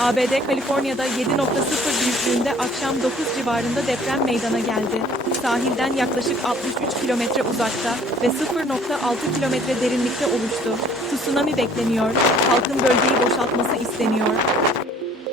ABD Kaliforniya'da 7.0 büyüklüğünde akşam 9 civarında deprem meydana geldi. Sahilden yaklaşık 63 kilometre uzakta ve 0.6 kilometre derinlikte oluştu. Tsunami bekleniyor, halkın bölgeyi boşaltması isteniyor.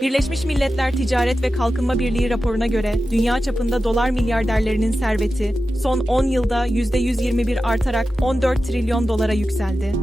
Birleşmiş Milletler Ticaret ve Kalkınma Birliği raporuna göre dünya çapında dolar milyarderlerinin serveti son 10 yılda %121 artarak 14 trilyon dolara yükseldi.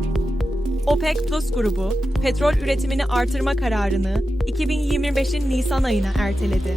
OPEC Plus grubu, petrol üretimini artırma kararını 2025'in Nisan ayına erteledi.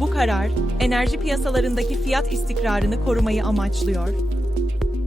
Bu karar, enerji piyasalarındaki fiyat istikrarını korumayı amaçlıyor.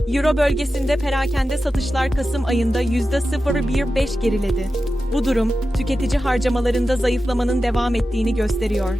Euro bölgesinde perakende satışlar Kasım ayında %0,15 geriledi. Bu durum, tüketici harcamalarında zayıflamanın devam ettiğini gösteriyor.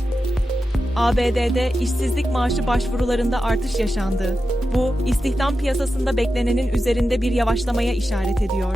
ABD'de işsizlik maaşı başvurularında artış yaşandı. Bu, istihdam piyasasında beklenenin üzerinde bir yavaşlamaya işaret ediyor.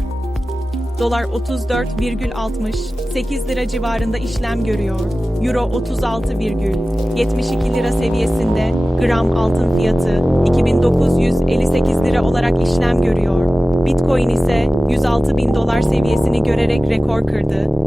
Dolar 34,68 lira civarında işlem görüyor. Euro 36,72 lira seviyesinde. Gram altın fiyatı 2958 lira olarak işlem görüyor. Bitcoin ise 106 bin dolar seviyesini görerek rekor kırdı.